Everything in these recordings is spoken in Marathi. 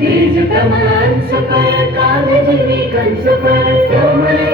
तेज कमान सुपर काल जीवी कंस पर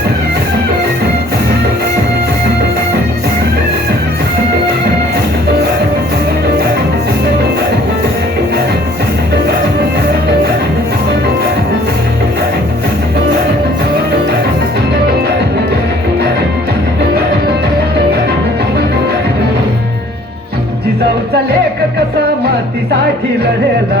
जिजाऊचा लेख कसा मातीसाठी लढेला?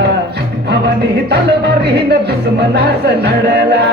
भावानी तलवारीन दुश्मनास लढला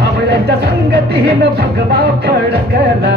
आवळ्यांच्या संगतीहीन भगवा फडकला.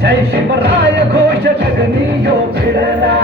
जय शिवराय घोष गगनी यो फिरला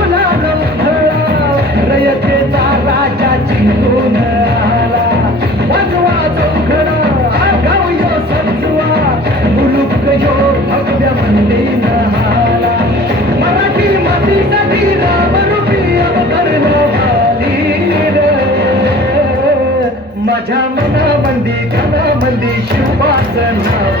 माझ्या मनामंदी घनामंदी शिवबाच नाव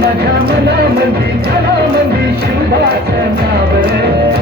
माझ्या मनामंदी घनामंदी शिवबाच नाव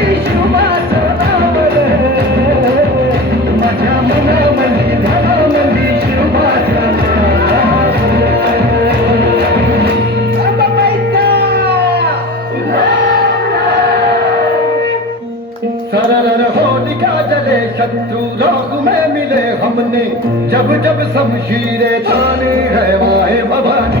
सरर होलिका जले शत्रु रोग में मिले हमने। जब जब शमशीरे ताने है माए भवानी।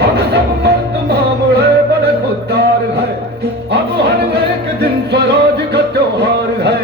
हम सब मर्द मामले बड़े खुददार है। अब हर एक दिन स्वराज का त्योहार है।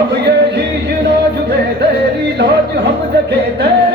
अब ये ही राज में तेरी लाज हम जगे तेरे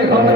हम